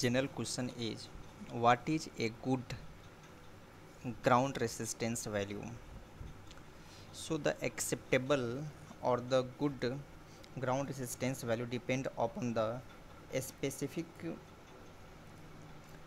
General question is what is a good ground resistance value? So the acceptable or the good ground resistance value depend upon the specific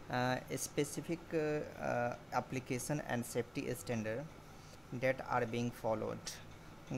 uh, specific uh, uh, application and safety standard that are being followed.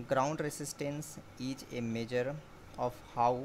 Ground resistance is a measure of how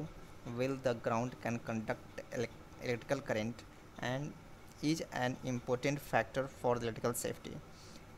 well the ground can conduct elect electrical current and is an important factor for electrical safety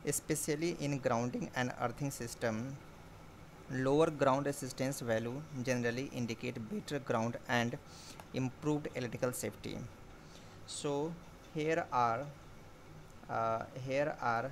especially in grounding and earthing system. Lower ground resistance value generally indicate better ground and improved electrical safety. So here are uh, here are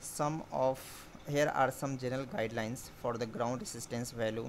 some of here are some general guidelines for the ground resistance value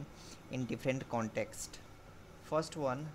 in different context. First one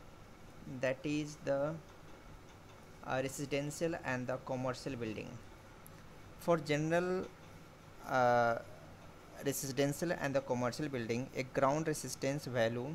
that is the uh, residential and the commercial building. For general uh, residential and the commercial building a ground resistance value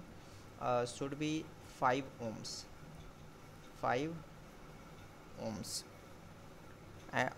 uh, should be 5 ohms. 5 ohms. Uh,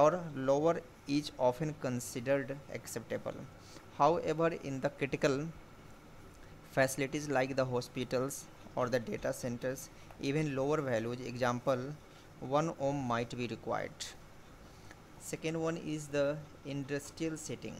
or lower is often considered acceptable. However in the critical facilities like the hospitals or the data centers even lower values example 1 ohm might be required. Second one is the industrial setting.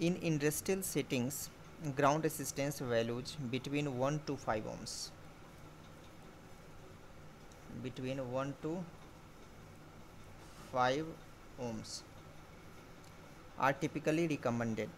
In industrial settings ground resistance values between 1 to 5 ohms. Between 1 to 5 ohms are typically recommended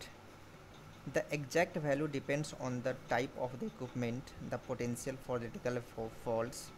the exact value depends on the type of the equipment, the potential for electrical faults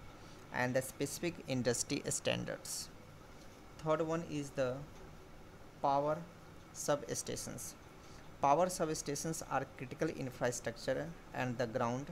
and the specific industry standards. Third one is the power substations. Power substations are critical infrastructure and the ground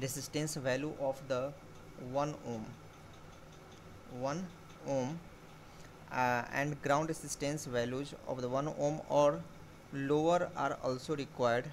resistance value of the 1 ohm 1 ohm uh, and ground resistance values of the 1 ohm or lower are also required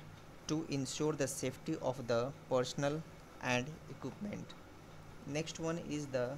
to ensure the safety of the personnel and equipment. Next one is the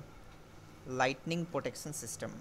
lightning protection system.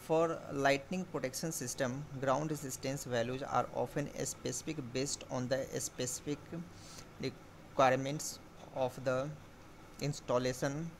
For lightning protection system ground resistance values are often specific based on the specific requirements of the installation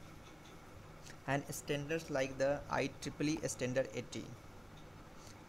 and standards like the IEEE standard 80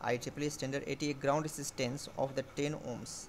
IEEE standard 80 ground resistance of the 10 ohms.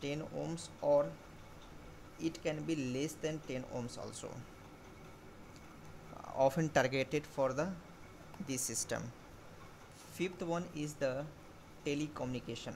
10 ohms or it can be less than 10 ohms also uh, often targeted for the this system. Fifth one is the telecommunication.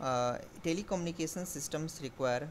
Uh, telecommunication systems require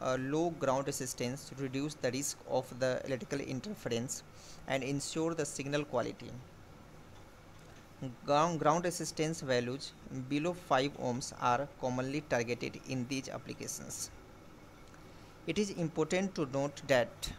uh, low ground resistance to reduce the risk of the electrical interference and ensure the signal quality ground resistance values below 5 ohms are commonly targeted in these applications. It is important to note that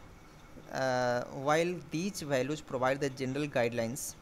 uh, while these values provide the general guidelines,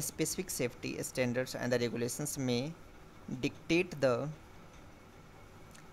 specific safety standards and the regulations may dictate the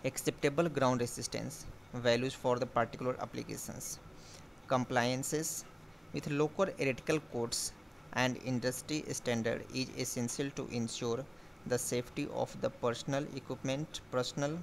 acceptable ground resistance values for the particular applications. Compliances with local electrical codes and industry standard is essential to ensure the safety of the personal equipment, personal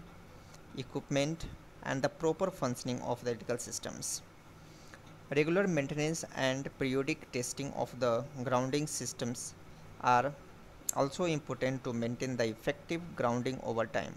equipment and the proper functioning of the electrical systems. Regular maintenance and periodic testing of the grounding systems are also important to maintain the effective grounding over time.